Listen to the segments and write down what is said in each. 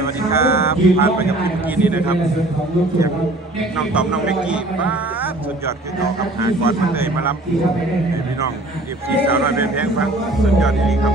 สวัสดีครับพานไปกับพี่เมื่อกี้นี้นะครับอย่างน้องต๋อมน้องเมกกี้ป้าสุดยอดคือเขาครับหาก่อนมาเลยมารับให้พี่น้องเอฟซีสาวน้อยเพงฟังสุดยอดดีครับ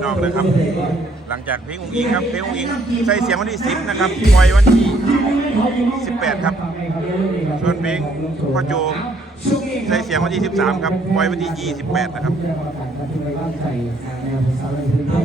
พี่น้องนะครับ หลังจากเพลงอุ้งอิงครับเพลงอุ้งอิงใส่เสียงวันที่ 10 นะครับปล่อยวันที่ 18 ครับ ส่วนเพลงพ่อโจใส่เสียงวันที่ 13 ครับปล่อยวันที่ 28 นะครับ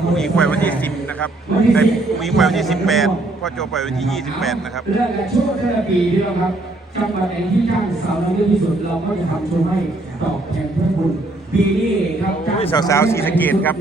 อุ้งอิงปล่อยวันที่ 10 นะครับได้อุ้งอิงปล่อยวันที่ 18พ่อโจปล่อยวันที่ 28 นะครับและช่วงเทศปีที่เราครับจังหวัดไหนที่จ้างสาวเราเยอะที่สุดเราก็จะทำโชว์ให้ตอบแทนเพื่อน บุญปีนี้ครับโอ้ยสาวๆศรีสะเกษครับ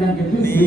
นี่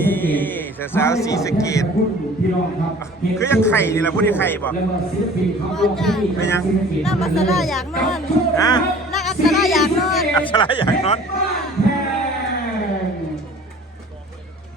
สาวๆศรีสะเกษพูดอยู่พี่น้องครับคือยังไข่นี่แหละพูดที่ไข่บ่แล้วก็ศิลปินเขาร่วมที่เป็นยังนั่งอัศราอยากนอนฮะนั่งอัศราอยากนอนอัชราอยากนอน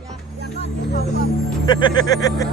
อยากอยากนอนอยู่ของของ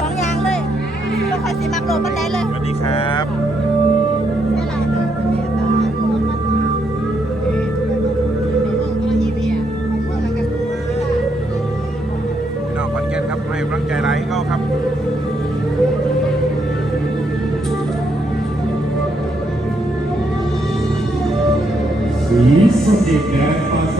สองอย่างเลยก็ค่อยสิมักโลดบันไดเลยสวัสดีครับ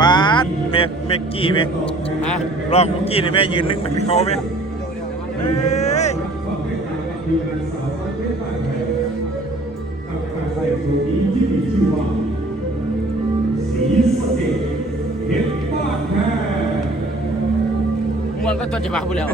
บาสเมกเมกกี้ไหมฮะลองเมื่อกี้นี่แม่ยืนนึกเหมือนเขาไหมเฮ้ยคือนางสาวประเภทบ้านแพงกับการแสดงโชว์นี้ที่มีชื่อว่าสีสะเก็ดเห็ดบ้านแพงมวนก็ต้นฉบับพูดแล้ว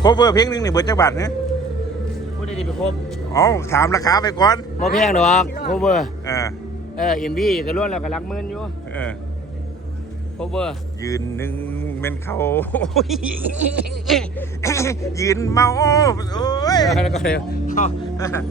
โคเวอร์เพลงหนึงนี่เบิร์ดจักบาทเนี่ยพูดได้ดีไป ครบอ๋อถามราคาไปก่อนบ่แพงดอกโคเวอร์เออเออเอ็มบีก็ล้วนแล้วก็หลักหมื่นอยู่เออโคเวอร์ยืนหนึ่งเป็นเขายืนเมาโอ้ยแล้วก็เดี๋ยว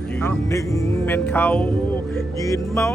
ยืนหนึ่งเป็นเขายืนเมา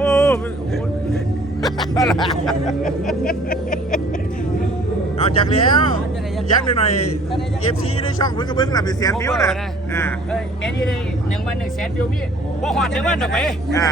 เอาจากแล้ว ยักษ์หน่อยเอฟซีได้ช่องเพิ่งกระเบื้องหลับเป็นเสียนวิวนะอ่าเอ้ยแม่นี่ได้หนึ่งวันหนึ่งแสนวิวพี่บ่หอดหนึ่งวันดอกไปอ่า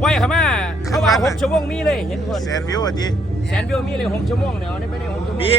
ไว้เขามาเขาว่าหกชั่วโมงมีเลยเห็นคนแสนวิวอะจีแสนวิวมีเลยหกชั่วโมงเดี๋ยวได้ไปได้หกชั่วโมงบี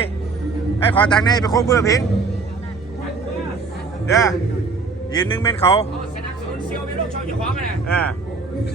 ไอ้ขอตังค์ในไปโคเวอร์เพลงเด้อยืนหนึ่งเป็นเขาเอาสนับสนุนเซียวมีโลกช่องเจ้าของกันนะอ่า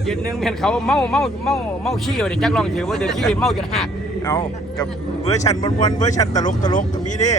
ยืนหนึ่งเป็นเขาเมาเมาเมาเมาขี้อยู่ดิจักลองถือว่าเดือดขี้เมาจนหักเอากับเวอร์ชันมวนๆเวอร์ชันตลกตลกก็มีเด้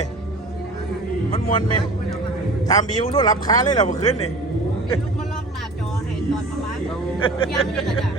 มันมวนไหมทำบีมึงดูรับค้าเลยเหรอเมื่อคืนนี่ลูกมาลอกหน้าจอให้ตอนประมาณยังนี่แหละจ้ะ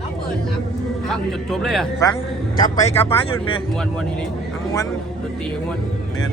แล้วเปิดรับฟังจุดจบเลยอะฟังกลับไปกลับมาอยู่ไหมมวนมวนนี่นี่มวนดนตรีก็มวนเนียน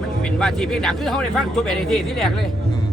มันเป็นว่าที่เพลงดังคือเขาได้ฟังจบไปในที่ที่แรกเลยอืม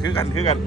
คือกันคือกัน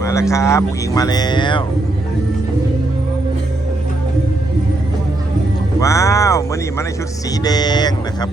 มาแล้วครับบุกอิงมาแล้วว้ มื่อนี้มาในชุดสีแดงนะครับ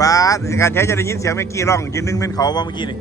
ป้าดการใช้จะได้ยินเสียงเมื่อกี้ร้องยืนนึงเป็นเขาว่าเมื่อกี้นี่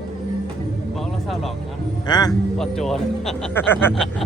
บอกเราเศร้าหรอกนะฮะปอดโจร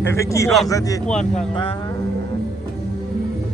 ให้เมื่อกี้ร้องซะจีมวนครับป้าด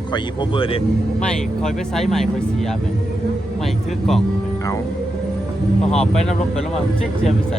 ขออีโคเวอร์ดิไม่คอยไปไซส์ใหม่คอยเสียไปไม่ถือกล่องเอาพอหอบไปน้ำรบไปแล้วมาเจ๊กเจียไปใส่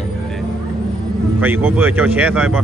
ขออีโคเวอร์เจ้าแชร์ซอยบ่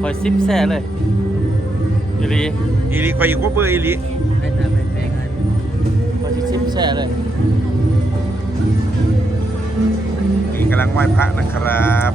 คอยซิปแซ่เลย อิหลีอีหลีไปอีกว่าเบอร์อิหลีไม่ทำไม่แปงอะไรมาที่ซิมแซ่เลยนี่กำลังไหว้พระนะครับ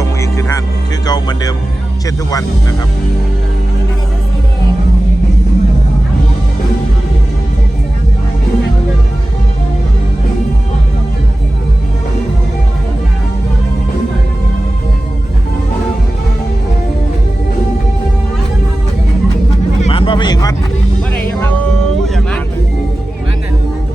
ส่งเองคืนท่านคือเก่าเหมือนเดิมเช่นทุกวันนะครับ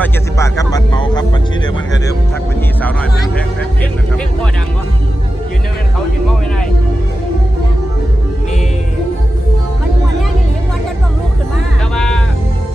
370 บาทครับ บัตรเมาครับ บัตรชื่อเดิมมันใครเดิม ทักไปที่สาวน้อยเป็นแพงแพงเพลงนะครับ เพลงพ่อดังวะยืนเดินเขายืนเมาไม่ได้นี่มันมวนแน่นี่วันจะต้องลุกขึ้นมาแต่ว่า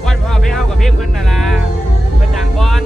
วันพ่อไปเข้ากับเพลงเพิ่นน่ะละเป็นดังก่อน